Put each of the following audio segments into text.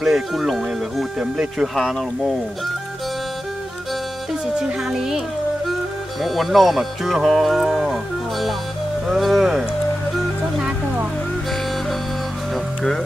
tiệm lệ lồng này là hù tiệm lệ chưa hà nào mô. Tôi chỉ chưa hà lý. Mô uốn no mà chưa ho hồ ờ, lồng. Ơ chốt nát rồi đâu cứ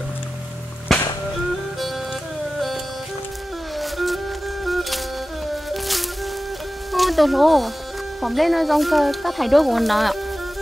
ôi tôi lô. Phòng lên nó rong cơ. Các thầy đôi của nó ạ.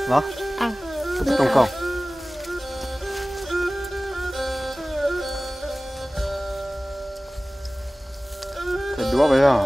Nó à. Tổng cộng thì đúa bây giờ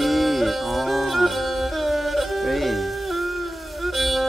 ý o b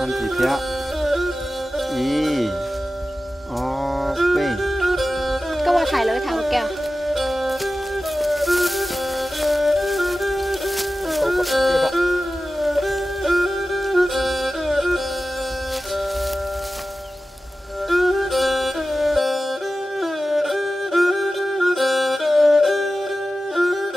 ăn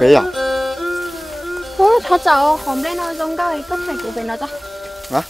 bé à ừ, thôi cháu hôm nay nó giống đâu ấy có thể của về nó cho hả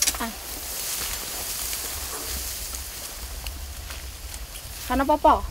à nó bỏ bỏ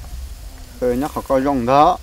ừ nó có coi rong đó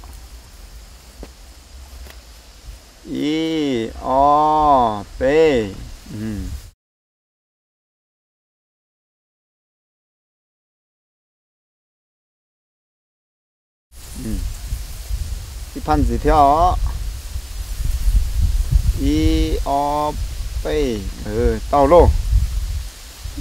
이, 어, 빼. 음. 음. 이판 지표. i o tàu lô.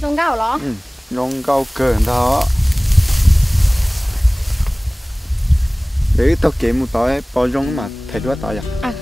Rong gạo đó. Ừ gạo cờ đó. Để tao kiếm một tỏi bao rong mà thấy đứa tỏi à. à.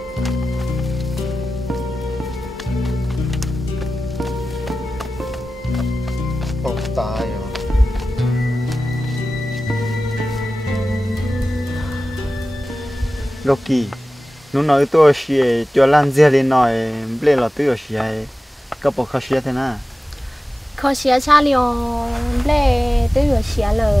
ยู่เชียร์เลย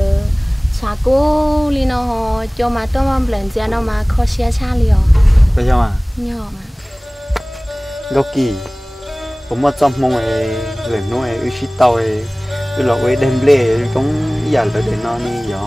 ชากูลีโนโจมาตัวมันเปลี่ยนเจ้ามาเขาเชียร์ชาลีโอ bây giờ mà เนี่ยมา Rocky,ผมมาจำมองไอ้เหลืองน้อยอุ้ยชิตอยอุ้ยหลอกไอ้เดมเล่ต้องอย่าเลยเดนนอนนี่ยอ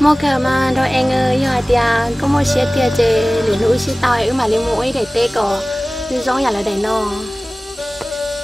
mua cả mà đôi anh ơi giờ tia có mua xe tia chế để núi xe tàu ấy mà lấy mũi để tê cỏ như gió nhà là để nó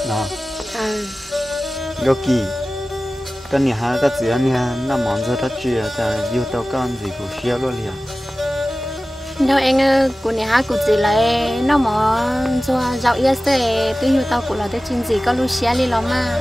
nó à gốc kỳ cái nhà hàng cái gì anh nha nó món rất rất chuyện là yêu tao con gì của xe luôn liền đâu anh ơi của nhà hát của chị là nó mò cho dạo yên sẽ tôi yêu tao của là tôi chuyên gì có Lucia đi lắm mà.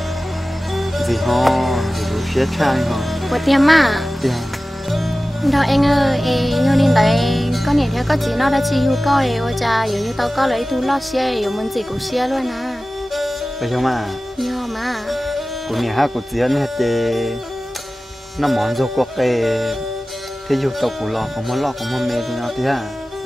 Gì ho gì Lucia trai ho của tiêm mà. Tiêm đâu anh ơi e nhô nên đấy con này theo có chỉ nó đã chỉ hưu coi e ôi cha dù như tao có lấy tu lo xe dù muốn gì cũng xe luôn à. Phải không à? nhô mà. Cũng nhà hát cũng diễn hết thì nó món dầu quốc cái thế dù tao cũng lo không muốn lo không muốn mê thì nó thế à?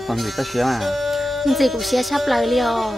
Còn gì tao à? xe mà gì cũng xe sắp lời liều.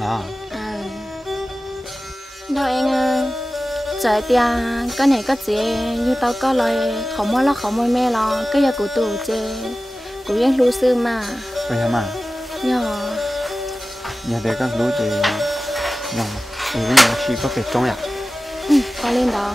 Nó. À. Đâu anh ơi trời tia cái này cái chị như tao có lời không mua lo không mua mẹ lo cái giờ cụ tù chị cụ yên lưu sư mà. Bây giờ mà? Nhờ nhà để các lũ chị nhầm thì cái này chỉ có phải trong ạ? Ừ có lên đó.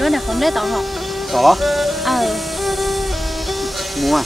ด้วยนะผมได้ต่อหอกต่อเออมัว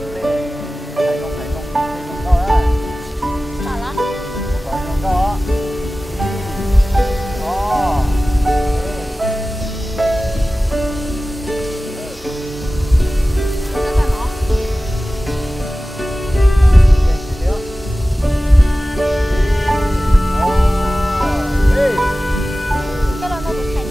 mua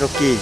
Rocky.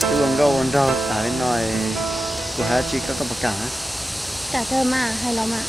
Cái quần câu quần rau lên nói của hai chị các các bậc cả cả thơ mà hay lo mà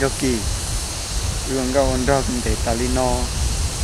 Rocky. Cái quần câu quần rau cũng thể tả lên nó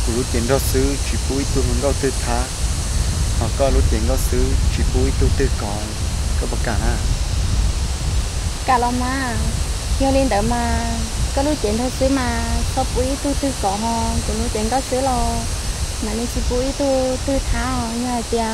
của lúc tiền đó xứ chỉ bùi tu quần câu tư thá hoặc có lúc tiền đó xứ chỉ bùi tu tư còn các bậc cả ha cả lo mà nhớ lên đỡ mà có lúc chuyện thôi xứ mà sau buổi tu tư có ho của lúc chuyện có xứ lo mà lên chỉ buổi tu tư tháo nhờ tia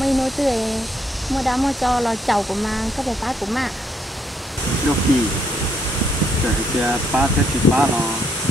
mấy nối tư ấy mua đá mua cho là chầu của mà các bà bác của mà Rocky rồi kia ba thế chỉ ba nó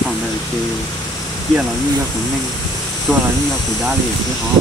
còn đời kia kia là như là của mình tua là như là của đá liền cái họ.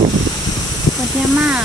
Còn tia mà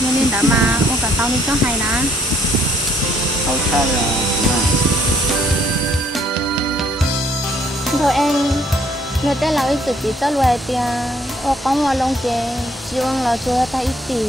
nhớ lên đỡ mà ông cả tao đi cho hay nè thao cha là thôi em người ta là ít chỉ cho loài tia ô con hoa lông chè chỉ ông là chúa ta ít tỷ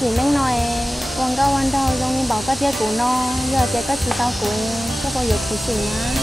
chỉ mấy nói ông cao quan đâu giống như bảo các tia của nó giờ tia các chỉ tao của các bao giờ của chỉ mà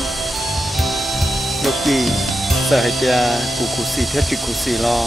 Rocky sợ hay kia cụ cụ xì thế chỉ cụ xì lo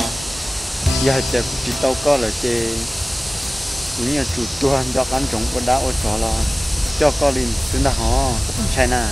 giờ hay kia tao có là chê cũng như chủ tuần cho ăn trống của đá ô trò lo cho có liền xứ nào họ China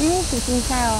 ừ thì xin sao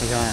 bây giờ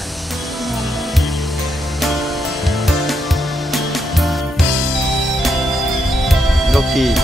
Noki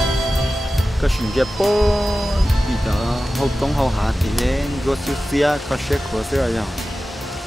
có sinh ra bố bị đó hậu tông hậu hạ thì nên go siêu xia có xe của xe rồi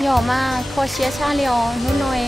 nhỏ mà có xe xa liều nó nói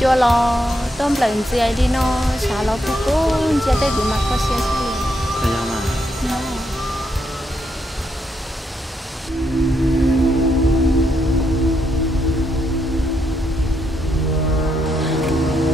cho lo tôm lần gì đi nó xả lo phụ cố chia tay đủ mặt có xe xa liều thấy không à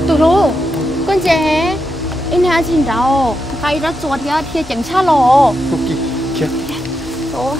tụi lô con trẻ nó ma xin đâu cái đó chuột ya thì chẳng xa lộ. Ok kia Ủa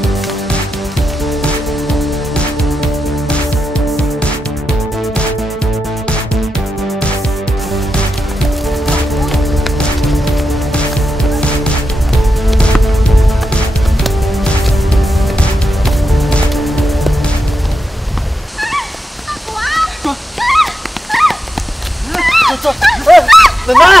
Lần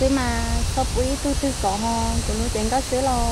xứ mà sắp bụi tu tư có hò của nó chuyện có xứ lo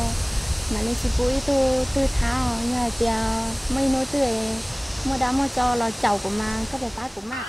Mà nên chỉ bụi tu tư tháo Nhà chè à, Mấy nô tư ấy Mua đá mua cho lo chầu của mà, Có bộ phát của mà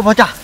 Có bao chả ok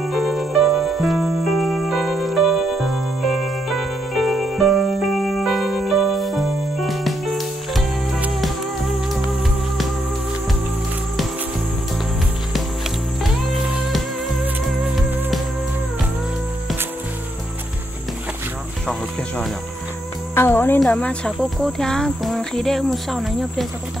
nên đó mà chả cô cô thế cũng khi đấy một sau này nhập lên sao cô ta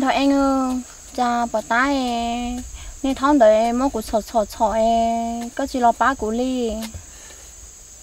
thôi anh ơi cha bỏ ta nên thằng đấy mua của sọt sọt sọt có chỉ lo ba của li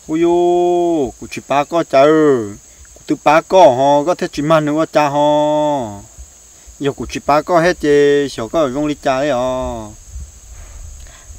ui yo cụ chỉ ba có chờ từ ba có ho có thể chỉ mang nữa cha ho giờ cụ chỉ ba có hết chứ sợ có vong đi cha đấy à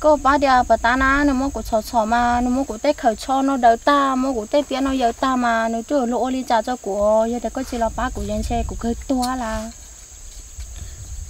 cô ba dia bà ta na nó mua của sọt sọt mà nó mua của tết khởi cho nó đỡ ta mua của tết tiền nó đỡ ta mà nó chưa lỗ đi trả cho của giờ để có chỉ lo ba của dân xe của cái to là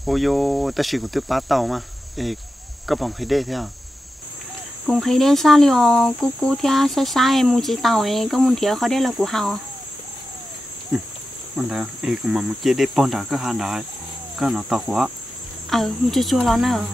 ôi yo ta chỉ cụ từ ba tàu mà ê các bạn thấy đây thế à cùng khi đến xa liò cú cú thia xa em muốn chỉ tàu ấy có muốn thiếu khó đây là của hào mình thấy ê cũng mà một chế để bón đã cái hàng đại cái nó to quá. Ờ muốn chua chua lắm nữa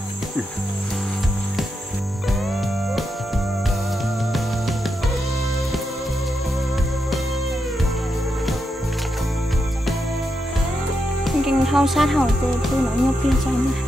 kinh thao sát hỏng từ từ nó nhập viên cho mà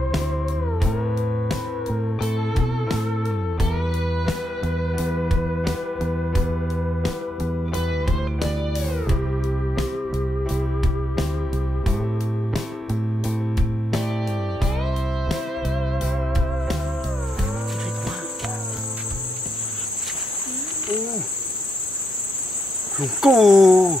lùng cô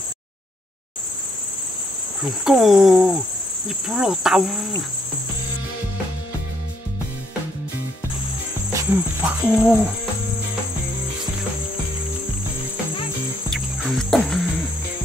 lùng cô nhịp phố lò tàu chim pháo lùng cô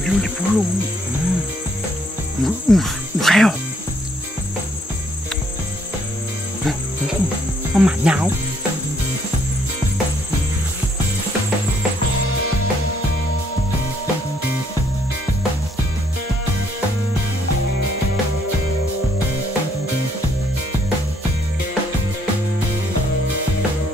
lưu nhịp phố lù ừ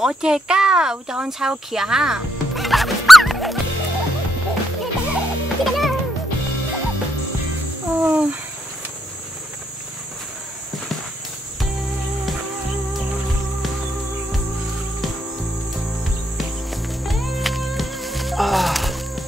có chơi cá cho con sao kìa ha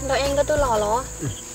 Đợi anh có tôi lò lò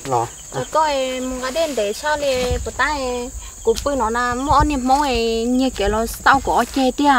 Lò Có em gà đen để sao lì bột tay Cô bư nó là mô niệm mô ấy Như kiểu là sao có chê tía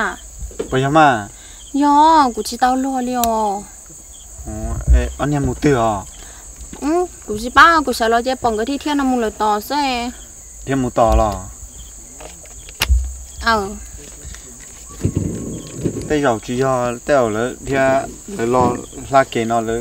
Bây giờ mà Yo, cô chỉ tao lo liò. Ê, anh em một tiêu à? Ừ, cô chỉ ba, cô sẽ lo chơi bằng cái thi thiên nó mua lại tờ, xe. Thiên mua tờ là? Ờ. Tây giàu chỉ cho ờ, tèo lỡ thia lỡ lo la kề nó lỡ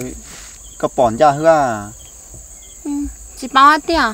cái bòn ra hứa à? Ừ, chỉ ba tiêu à?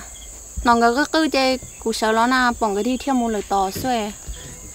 Nó ngờ cái cứ chơi cô sẽ lo na bằng cái thi thiên mua lại tờ, xe.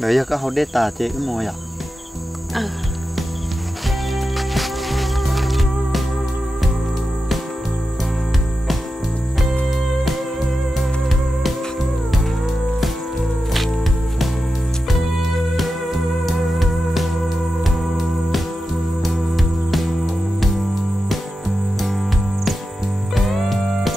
Bây giờ các họ đế tà chơi cái mùi à?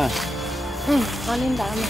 아. 응, 아닌다, 아니.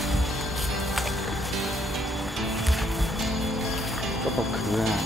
저거 그거야.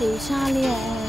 유샤리야.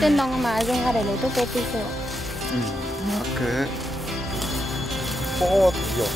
tên đông mà dùng ra để lấy tốt tốt bây giờ ừ ok bó gì rồi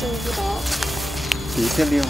chơi gì đó tí xe liêu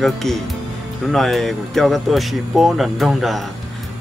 gơ kỳ. Lúc này cũng cho các tôi chỉ bố đàn đông đà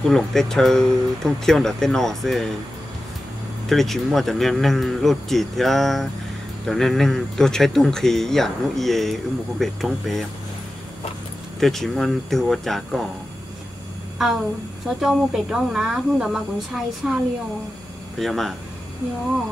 cũng lồng tết chơi thông thiêu đà tết nọ sẽ thế là chỉ mua cho nên nâng lô chỉ thế cho nên nâng tôi chơi tung khí giả nó y ở một cái bể trống bể thế chỉ mua từ vợ trả cỏ. Ờ sao cho một bể trống ná không đó mà cũng sai xa liều phải giờ mà yo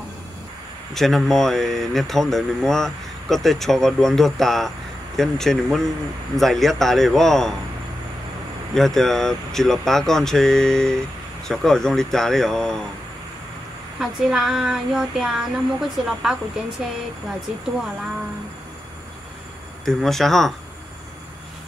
cho nên mọi nét thông được nữa có thể cho có đoàn đuôi ta yên trên muốn giải liệt tài đấy vợ giờ thì ờ, chỉ là ba con chơi cho cái ở trong lịch trả đấy hả? Hạt chỉ là giờ thì ờ, nó mua cái chỉ là ba của trên chơi, là chỉ tua là từ mua sao hả?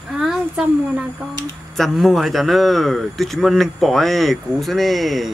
À chăm mua nào con chăm mua hay chẳng ơi tôi chỉ muốn nâng bỏ ấy cú thế này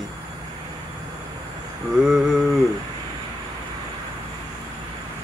ừ.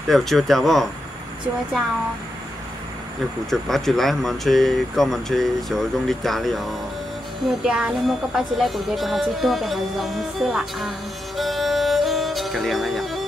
Đều chưa chào vợ chưa chào. 要扶着把住来，慢些，高慢些，就用力打了哦。nhiều đà nên mua các bác sĩ lấy của dây của hàng sĩ tua về hàng giống sư à. cái liền này nhỉ?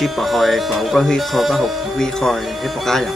วิชิปะคอยเขาก็ฮีคอก็หกฮีคอยให้ปากกาอ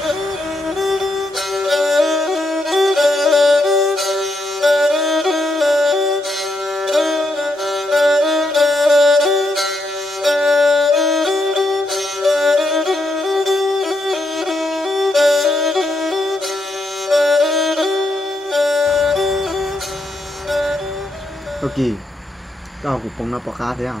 cũng nó bỏ cá thế à?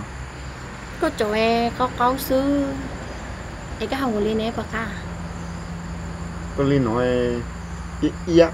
Có chỗ e có có xứ. E cái hồng lên e bỏ cá à? có lên nói ý ý á.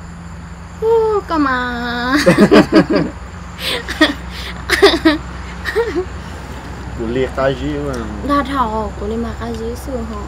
Có mà. Của liệt cá gì mà. Đa thọ của liệt mà cá gì xưa hả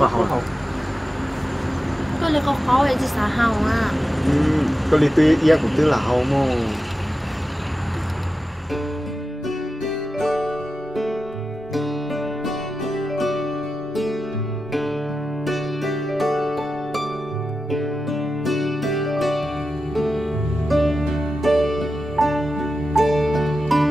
bà hồng tôi lấy có khó vậy chứ sao hào à ừ có lý tuy ia của tư là hậu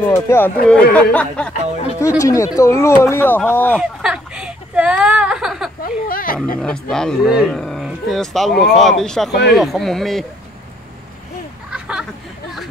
lùa thế à tôi tôi chỉ nhận tôi lùa đi à ha ăn nó xả lùa cái xả lùa pha cái sao không lùa không muốn mi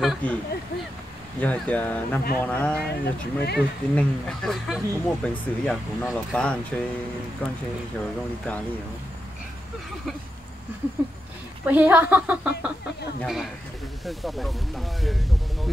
đôi kỳ giờ thì năm mò nó giờ chỉ mới tôi tin năng có một bệnh sử giờ của nó là phá ăn chơi con chơi rồi con đi cà đi không bây giờ nhà mà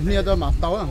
nhiều cho mà tao à?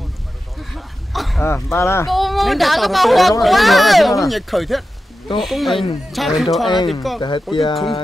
À ba la. Cô đã có bao nhiêu quá nó nhiệt khởi thế. Cũng mình cha khi cho là thì có cũng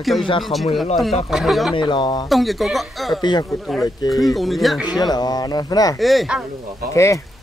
kiếm ra khó mười lo cho khó mười lắm này lo tông vậy cô có cái tia của tôi là chơi khi cũng như thế xíu là nó thế nào? À. Ok.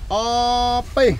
Ờ pê.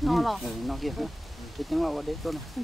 Nó lo ừ, nó kia. Cái tiếng là ở đây tôi này. Ừ,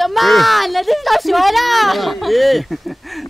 nó kia cái tiếng là đấy tôi này chấm mà là thích tao sửa đó ê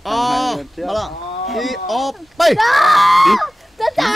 ờ. Mà là ê ờ pi rất chả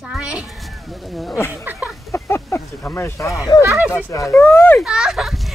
sai chỉ thắm hay sao?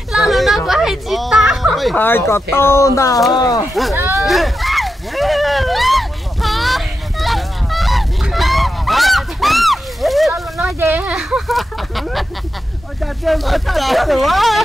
Lo lo nó có hay chị tao. Ai có tôn nào nói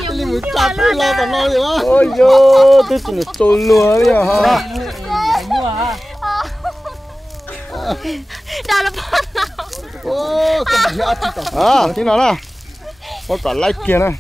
gì li mu chặt lo còn lo gì quá. Ôi yo tôi chỉ nhận tôi lùa đi à ha. Đó. Là bắt nào. Ô à chị tao à thế nào. Nè có cả like kia nè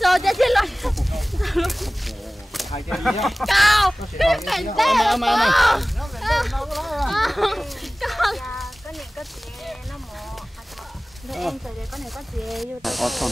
rồi cho chị lo cao cái cảnh tê mà mà mà. cao cái này có chị nó mỏ để em tới đây có này có chị yêu tôi ở thôn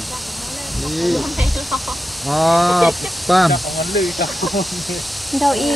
à bam đâu y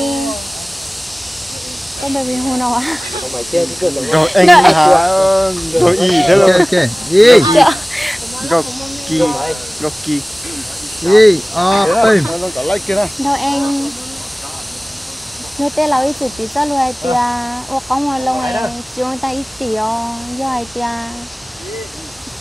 con bé bị hôn nào à rồi anh hả? Rồi y thế là ok gì rồi kỳ rồi kỳ gì à nè. Đâu em người ta là ít chỉ cho luôn ai tia. Ô có một lông này chúng ta ít tỷ ô do ai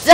tia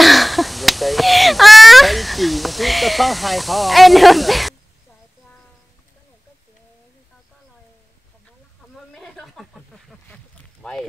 em đừng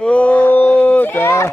ô trời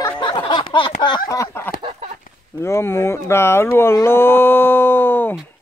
yo mu đào luôn lô